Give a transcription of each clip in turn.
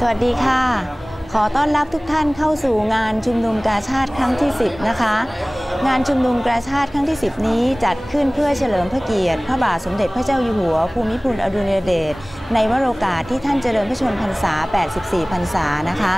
สวัสดีค่ะ ขอต้อนรับทุกท่านเข้าสู่งานชุมนุมกาชาติครั้งที่ 10 นะคะ งานชุมนุมกาชาติครั้งที่ 10 นี้จัดขึ้นเพื่อเฉลิมพระเกียรติ พระบาทสมเด็จพระเจ้าอยู่หัว ภูมิพลอดุลยเดชในวโรกาสที่ท่านเจริญพระชนมพรรษา 84 พรรษานะคะ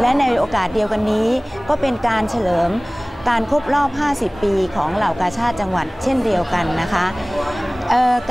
และในโอกาสเดียวกันนี้ก็เป็นการเฉลิมการครบรอบ 50 ปีของเหล่ากาชาติจังหวัดเช่นเดียวกันนะคะ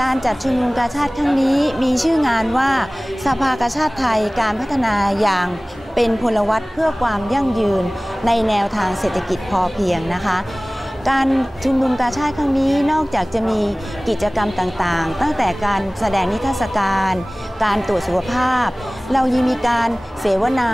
การจัดชุมนุมกาชาติครั้งนี้มีชื่องานว่าสภากาชาติไทยการพัฒนาอย่างเป็นพลวัตเพื่อความยั่งยืนในแนวทางเศรษฐกิจพอเพียงนะคะ การชุมนุมกาชาติครั้งนี้นอกจากจะมีกิจกรรมต่างๆ ตั้งแต่การแสดงนิทรรศการ การตรวจสุขภาพ เรายังมีการเสวนา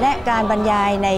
และการบรรยายใน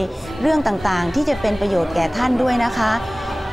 เรื่องต่างๆ ที่จะเป็นประโยชน์แก่ท่านด้วยนะคะ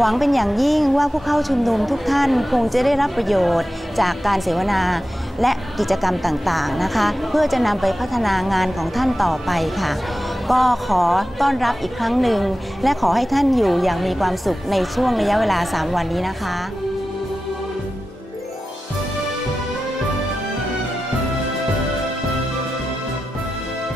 หวังเป็นอย่างยิ่งว่าผู้เข้าชุมนุมทุกท่านคงจะได้รับประโยชน์จากการเสวนาและกิจกรรมต่างๆนะคะ เพื่อจะนำไปพัฒนางานของท่านต่อไปค่ะ ก็ขอต้อนรับอีกครั้งหนึ่ง และขอให้ท่านอยู่อย่างมีความสุขในช่วงระยะเวลา 3 วันนี้นะคะ